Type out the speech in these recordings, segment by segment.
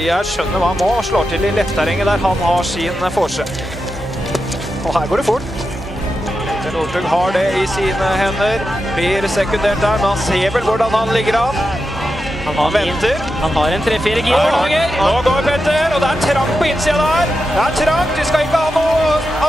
Jeg skjønner hva han må. Slår til i letterrenget der han har sin forse. Og her går det fort. Petter Northug har det i sine hender. Blir sekundert der, men han ser vel hvordan han ligger an. Han, Han venter. Han har en tre-fire gir Nå går Petter, og det er trangt på innsida der. Det er trangt. Vi skal ikke ha noe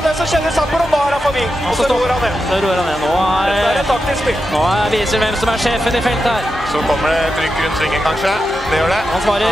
det som kjenner Sapporo. Nå er han forbi. Og så ror han ned. Så ror han ned. Nå, Det er er, et taktisk spill. nå er, viser hvem som er sjefen i feltet her. Så kommer det et rykk rundt svingen, kanskje. Det gjør det. Han svarer.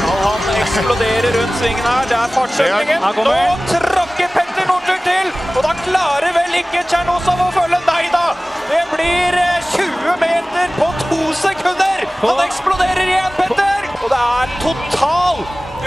Skal han eksploderer rundt svingen her? Det er fartsøkningen. Nå tråkker Petter Northug til, og da klarer vel ikke Tsjernosov å følge. Nei da! Det blir eh, 20 meter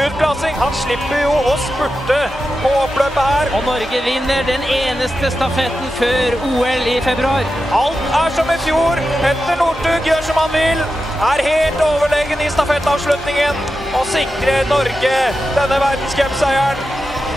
total utklassing. Han slipper jo å spurte på oppløpet her. Og Norge vinner den eneste stafetten før OL i februar. Alt er som i fjor. Petter Northug gjør som han vil. Er helt overlegen i stafettavslutningen og sikrer Norge denne verdenscupseieren.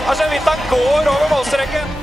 Det er så vidt han går over målstreken.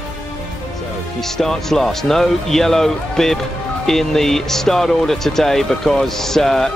He starts last. No yellow bib in the start order today because uh,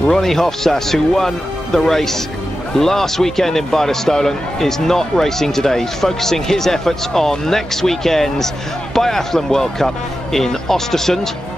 Ronnie Hofsas, who won the race last weekend in Bardestolen, is not racing today. He's focusing his efforts on next weekend's Biathlon World Cup in Ostersund.